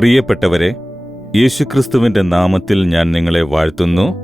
പ്രിയപ്പെട്ടവരെ യേശുക്രിസ്തുവിന്റെ നാമത്തിൽ ഞാൻ നിങ്ങളെ വാഴ്ത്തുന്നു.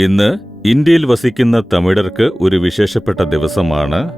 ഇന്ന് ഇന്ത്യയിൽ വസിക്കുന്ന തമിഴർക്ക് ഒരു വിശേഷപ്പെട്ട ദിവസമാണ്.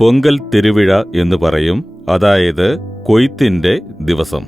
പൊങ്കൽ തിരുവിഴ എന്ന് പറയും. അതായത് കൊയ്ത്തിന്റെ ദിവസം.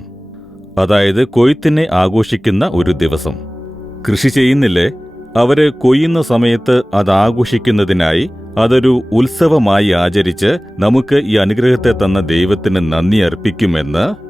അതായത് കൊയ്ത്തിനെ ആഘോഷിക്കുന്ന ഒരു ദിവസം. കൃഷി ചെയ്യുന്നില്ലേ? അവർ കൊയ്യുന്ന സമയത്ത് അത് ആഘോഷിക്കുന്നതിനായി അതൊരു ഉത്സവമായി ആചരിച്ച് നമുക്ക് ഈ അനുഗ്രഹത്തെ തന്ന ദൈവത്തിന് നന്ദി അർപ്പിക്കുമെന്ന്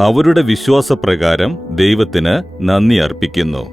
അവരുടെ വിശ്വാസപ്രകാരം ദൈവത്തിന് നന്ദി അർപ്പിക്കുന്നു.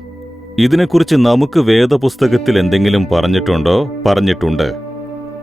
ഇതിനെക്കുറിച്ച് നമുക്ക് വേദപുസ്തകത്തിൽ എന്തെങ്കിലും പറഞ്ഞിട്ടുണ്ടോ? പറഞ്ഞിട്ടുണ്ട്.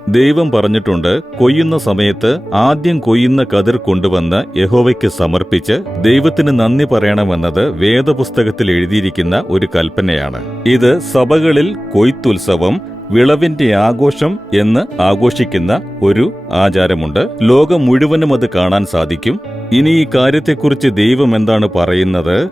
ദൈവം പറഞ്ഞിട്ടുണ്ട് കൊയ്യുന്ന സമയത്ത് ആദ്യം കൊയ്യുന്ന കതിർ കൊണ്ടുവന്ന് യഹോവയ്ക്ക് സമർപ്പിച്ച് ദൈവത്തിന് നന്ദി പറയണമെന്നത് വേദപുസ്തകത്തിൽ എഴുതിയിരിക്കുന്ന ഒരു കൽപ്പനയാണ്. ഇത് സഭകളിൽ കൊയ്ത്തുത്സവം വിളവിന്റെ ആഘോഷം എന്ന് ആഘോഷിക്കുന്ന ഒരു ആചാരമുണ്ട്. ലോകം മുഴുവനും അത് കാണാൻ സാധിക്കും. ഇനി ഈ കാര്യത്തെക്കുറിച്ച് ദൈവം എന്താണ് പറയുന്നത്?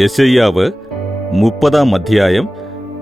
യശയ്യാവ് മുപ്പതാം അധ്യായം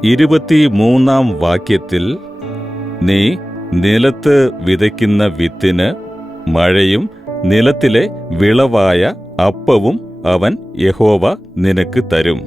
ഇരുപത്തി മൂന്നാം വാക്യത്തിൽ നീ നിലത്ത് വിതയ്ക്കുന്ന വിത്തിന് മഴയും നിലത്തിലെ വിളവായ അപ്പവും അവൻ യഹോവ നിനക്ക് തരും.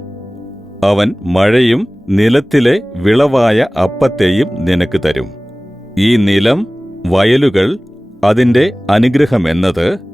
അവൻ മഴയും നിലത്തിലെ വിളവായ അപ്പത്തെയും നിനക്ക് തരും. ഈ നിലം വയലുകൾ അതിന്റെ അനുഗ്രഹമെന്നത്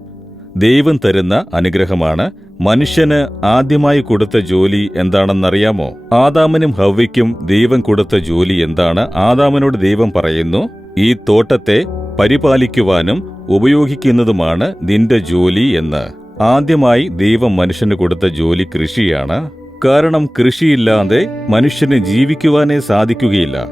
ദൈവം തരുന്ന അനുഗ്രഹമാണ് മനുഷ്യന് ആദ്യമായി കൊടുത്ത ജോലി എന്താണെന്നറിയാമോ? ആദാമനും ഹവ്വയ്ക്കും ദൈവം കൊടുത്ത ജോലി എന്താണ്? ആദാമനോട് ദൈവം പറയുന്നു ഈ തോട്ടത്തെ പരിപാലിക്കുവാനും ഉപയോഗിക്കുന്നതുമാണ് നിന്റെ ജോലി എന്ന്. ആദ്യമായി ദൈവം മനുഷ്യന് കൊടുത്ത ജോലി കൃഷിയാണ്. കാരണം കൃഷിയില്ലാതെ മനുഷ്യന് ജീവിക്കുവാനേ സാധിക്കുകയില്ല.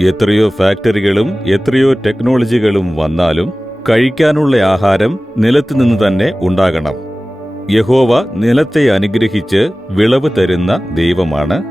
എത്രയോ ഫാക്ടറികളും എത്രയോ ടെക്നോളജികളും വന്നാലും കഴിക്കാനുള്ള ആഹാരം നിലത്തു നിന്ന് തന്നെ ഉണ്ടാകണം. യഹോവ നിലത്തെ അനുഗ്രഹിച്ച് വിളവ് തരുന്ന ദൈവമാണ്.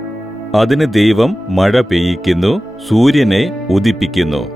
അതിന് ദൈവം മഴ പെയ്യിക്കുന്നു സൂര്യനെ ഉദിപ്പിക്കുന്നു.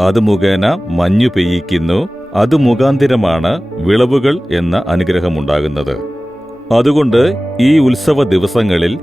അത് മുഖേന മഞ്ഞു പെയ്യിക്കുന്നു അത് മുഖാന്തിരമാണ് വിളവുകൾ എന്ന അനുഗ്രഹമുണ്ടാകുന്നത്. അതുകൊണ്ട് ഈ ഉത്സവ ദിവസങ്ങളിൽ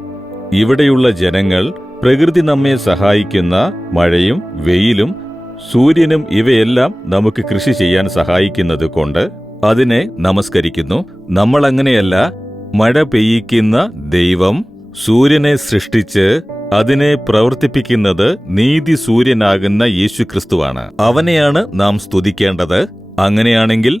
ഇവിടെയുള്ള ജനങ്ങൾ പ്രകൃതി നമ്മെ സഹായിക്കുന്ന മഴയും വെയിലും സൂര്യനും ഇവയെല്ലാം നമുക്ക് കൃഷി ചെയ്യാൻ സഹായിക്കുന്നത് കൊണ്ട് അതിനെ നമസ്കരിക്കുന്നു. നമ്മൾ അങ്ങനെയല്ല മഴ പെയ്യിക്കുന്ന ദൈവം സൂര്യനെ സൃഷ്ടിച്ച് അതിനെ പ്രവർത്തിപ്പിക്കുന്നത് നീതി സൂര്യനാകുന്ന യേശുക്രിസ്തുവാണ്. അവനെയാണ് നാം സ്തുതിക്കേണ്ടത്. അങ്ങനെയാണെങ്കിൽ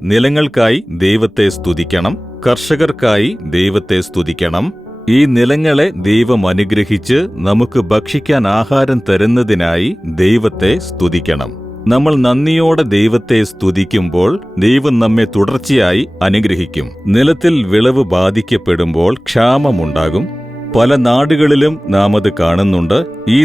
നിലങ്ങൾക്കായി ദൈവത്തെ സ്തുതിക്കണം. കർഷകർക്കായി ദൈവത്തെ സ്തുതിക്കണം. ഈ നിലങ്ങളെ ദൈവം അനുഗ്രഹിച്ച് നമുക്ക് ഭക്ഷിക്കാൻ ആഹാരം തരുന്നതിനായി ദൈവത്തെ സ്തുതിക്കണം. നമ്മൾ നന്ദിയോടെ ദൈവത്തെ സ്തുതിക്കുമ്പോൾ ദൈവം നമ്മെ തുടർച്ചയായി അനുഗ്രഹിക്കും. നിലത്തിൽ വിളവ് ബാധിക്കപ്പെടുമ്പോൾ ക്ഷാമമുണ്ടാകും. പല നാടുകളിലും നാം അത് കാണുന്നുണ്ട്. ഈ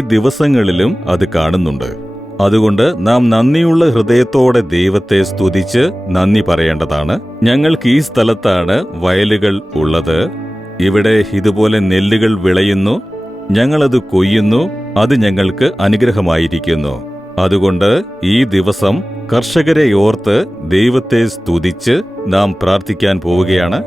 ദിവസങ്ങളിലും അത് കാണുന്നുണ്ട്. അതുകൊണ്ട് നാം നന്ദിയുള്ള ഹൃദയത്തോടെ ദൈവത്തെ സ്തുതിച്ച് നന്ദി പറയേണ്ടതാണ്. ഞങ്ങൾക്ക് ഈ സ്ഥലത്താണ് വയലുകൾ ഉള്ളത്. ഇവിടെ ഇതുപോലെ നെല്ലുകൾ വിളയുന്നു ഞങ്ങളത് കൊയ്യുന്നു അത് ഞങ്ങൾക്ക് അനുഗ്രഹമായിരിക്കുന്നു. അതുകൊണ്ട് ഈ ദിവസം കർഷകരെ ഓർത്ത് ദൈവത്തെ സ്തുതിച്ച് നാം പ്രാർത്ഥിക്കാൻ പോവുകയാണ്.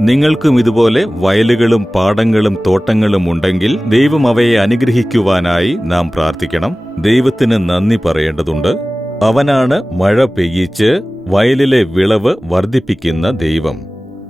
നിങ്ങൾക്കും ഇതുപോലെ വയലുകളും പാടങ്ങളും തോട്ടങ്ങളും ഉണ്ടെങ്കിൽ ദൈവം അവയെ അനുഗ്രഹിക്കുവാനായി നാം പ്രാർത്ഥിക്കണം. ദൈവത്തിന് നന്ദി പറയേണ്ടതുണ്ട്. അവനാണ് മഴ പെയ്യിച്ച് വയലിലെ വിളവ് വർദ്ധിപ്പിക്കുന്ന ദൈവം.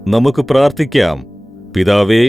നമുക്ക് പ്രാർത്ഥിക്കാം. പിതാവേ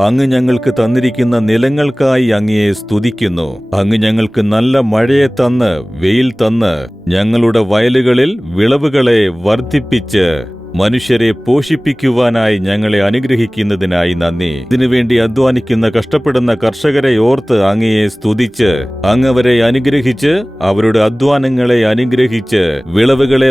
അങ്ങ് ഞങ്ങൾക്ക് തന്നിരിക്കുന്ന നിലങ്ങൾക്കായി അങ്ങയെ സ്തുതിക്കുന്നു. അങ്ങ് ഞങ്ങൾക്ക് നല്ല മഴയെ തന്ന് വെയിൽ തന്ന് ഞങ്ങളുടെ വയലുകളിൽ വിളവുകളെ വർദ്ധിപ്പിച്ച് മനുഷ്യരെ പോഷിപ്പിക്കുവാനായി ഞങ്ങളെ അനുഗ്രഹിക്കുന്നതിനായി നന്ദി. ഇതിനുവേണ്ടി അധ്വാനിക്കുന്ന കഷ്ടപ്പെടുന്ന കർഷകരെ ഓർത്ത് അങ്ങയെ സ്തുതിച്ച് അങ്ങവരെ അനുഗ്രഹിച്ച് അവരുടെ അധ്വാനങ്ങളെ അനുഗ്രഹിച്ച് വിളവുകളെ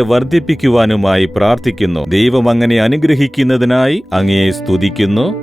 വർദ്ധിപ്പിക്കുവാനുമായി പ്രാർത്ഥിക്കുന്നു. ദൈവം അങ്ങനെ അനുഗ്രഹിക്കുന്നതിനായി അങ്ങയെ സ്തുതിക്കുന്നു.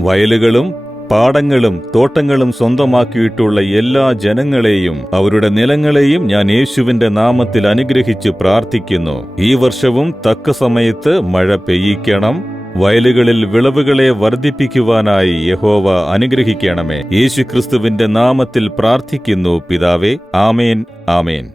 വയലുകളും പാടങ്ങളും തോട്ടങ്ങളും സ്വന്തമാക്കിയിട്ടുള്ള എല്ലാ ജനങ്ങളെയും അവരുടെ നിലങ്ങളെയും ഞാൻ യേശുവിന്റെ നാമത്തിൽ അനുഗ്രഹിച്ച് പ്രാർത്ഥിക്കുന്നു. ഈ വർഷവും തക്ക സമയത്ത് മഴ പെയ്യിക്കണം. വയലുകളിൽ വിളവുകളെ വർദ്ധിപ്പിക്കുവാനായി യഹോവ അനുഗ്രഹിക്കണമേ. യേശുക്രിസ്തുവിന്റെ നാമത്തിൽ പ്രാർത്ഥിക്കുന്നു പിതാവേ. Amen. Amen.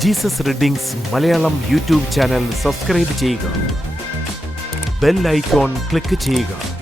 Jesus readings Malayalam YouTube channel subscribe ചെയ്യുക. ബെൽ ഐക്കോൺ ക്ലിക്ക് ചെയ്യുക.